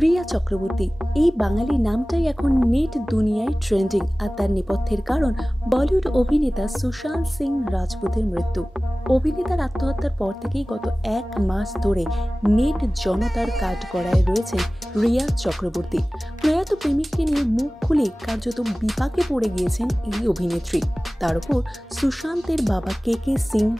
রিয়া চক্রবর্তী, এই বাঙালি নামটাই এখন নেট দুনিয়ায় ট্রেন্ডিং আর তার নেপথ্যের কারণ বলিউড অভিনেতা সুশান্ত সিং রাজপুতের মৃত্যু। অভিনেতার আত্মহত্যার পর থেকেই গত এক মাস ধরে নেট জনতার কাঠ করায় রয়েছেন রিয়া চক্রবর্তী। প্রয়াত প্রেমিককে নিয়ে মুখ খুলে কার্যত বিপাকে পড়ে গিয়েছেন এই অভিনেত্রী। তার উপর সুশান্তের বাবা কে কে সিং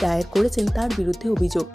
দায়ের করেছেন তার বিরুদ্ধে অভিযোগ।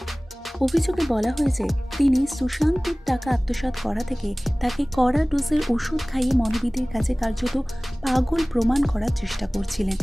অভিযোগে বলা হয়েছে, তিনি সুশান্তের টাকা আত্মসাৎ করা থেকে তাকে কড়া ডোজের ওষুধ খাইয়ে মনোবিদের কাছে কার্যত পাগল প্রমাণ করার চেষ্টা করছিলেন।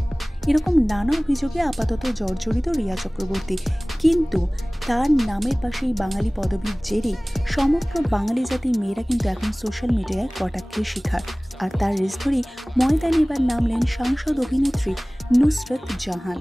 এরকম নানা অভিযোগে আপাতত জর্জরিত রিয়া চক্রবর্তী। কিন্তু তার নামের পাশেই বাঙালি পদবীর জেরে সমগ্র বাঙালি জাতির মেয়েরা কিন্তু এখন সোশ্যাল মিডিয়ায় কটাক্ষের শিকার। আর তার রেস ধরেই ময়দানে এবার নামলেন সাংসদ অভিনেত্রী নুসরত জাহান।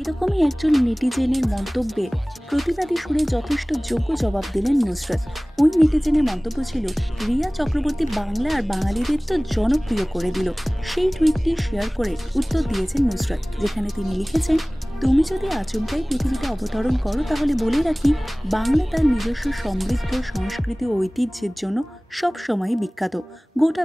এরকমই একজন নেটিজেনের মন্তব্যে প্রতিবাদী সুরে যথেষ্ট যোগ্য জবাব দিলেন নুসরত। ওই নেটিজেনের মন্তব্য ছিল, রিয়া চক্রবর্তী বাংলা আর বাঙালিদের তো জনপ্রিয় করে দিল। সেই টুইটটি শেয়ার করে উত্তর দিয়েছেন নুসরত, যেখানে তিনি লিখেছেন তুমি যদি আচমকাই পৃথিবীতে অবতরণ করো, তাহলে বলে রাখি, বাংলা তার নিজস্ব সমৃদ্ধ সংস্কৃতি ও ঐতিহ্যের জন্য সবসময়ই বিখ্যাত। গোটা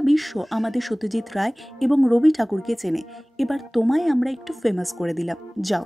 বিশ্ব আমাদের সত্যজিৎ রায় এবং রবি ঠাকুরকে চেনে। এবার তোমায় আমরা একটু ফেমাস করে দিলাম। যাও।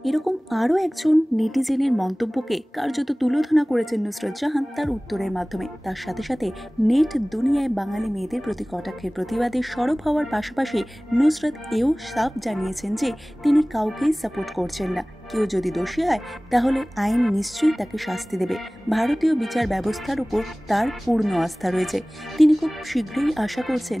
এরকম আরও একজন নেটিজেনের মন্তব্যকে কার্যত তুলোধনা করেছেন নুসরত জাহান তার উত্তরের মাধ্যমে। তার সাথে সাথে নেট দুনিয়ায় বাঙালি মেয়েদের প্রতি কটাক্ষের প্রতিবাদে সরব হওয়ার পাশাপাশি নুসরত এও সাফ জানিয়েছেন যে তিনি কাউকেই সাপোর্ট করছেন না। কেউ যদি দোষী হয়, তাহলে আইন নিশ্চয়ই তাকে শাস্তি দেবে। ভারতীয় বিচার ব্যবস্থার উপর তার পূর্ণ আস্থা রয়েছে। তিনি খুব শীঘ্রই আশা করছেন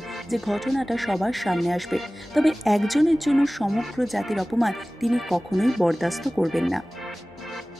যে ঘটনাটা সবার সামনে আসবে। তবে একজনের জন্য সমগ্র জাতির অপমান তিনি কখনোই বরদাস্ত করবেন না।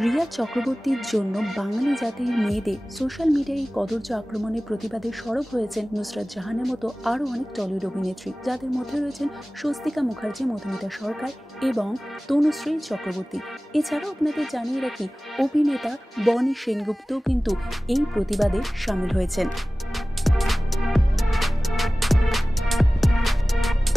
রিয়া চক্রবর্তীর জন্য বাঙালি জাতির মেয়েদের সোশ্যাল মিডিয়ায় কদর্য আক্রমণের প্রতিবাদে সরব হয়েছেন নুসরাত জাহানের মতো আরও অনেক টলিউড অভিনেত্রী, যাদের মধ্যে রয়েছেন স্বস্তিকা মুখার্জি, মধুমিতা সরকার এবং তনুশ্রী চক্রবর্তী। এছাড়াও আপনাদের জানিয়ে রাখি, অভিনেতা বনি সেনগুপ্তও কিন্তু এই প্রতিবাদে সামিল হয়েছেন।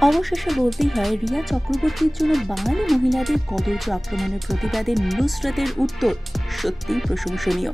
অবশেষে বলতেই হয়, রিয়া চক্রবর্তীর জন্য বাঙালি মহিলাদের কদর্য আক্রমণের প্রতিবাদে নুসরতের উত্তর সত্যিই প্রশংসনীয়।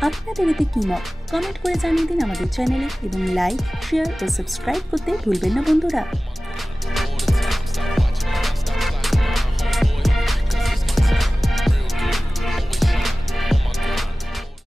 আপনাদের এতে কী মত? কমেন্ট করে জানিয়ে দিন আমাদের চ্যানেলে এবং লাইক শেয়ার ও সাবস্ক্রাইব করতে ভুলবেন না বন্ধুরা।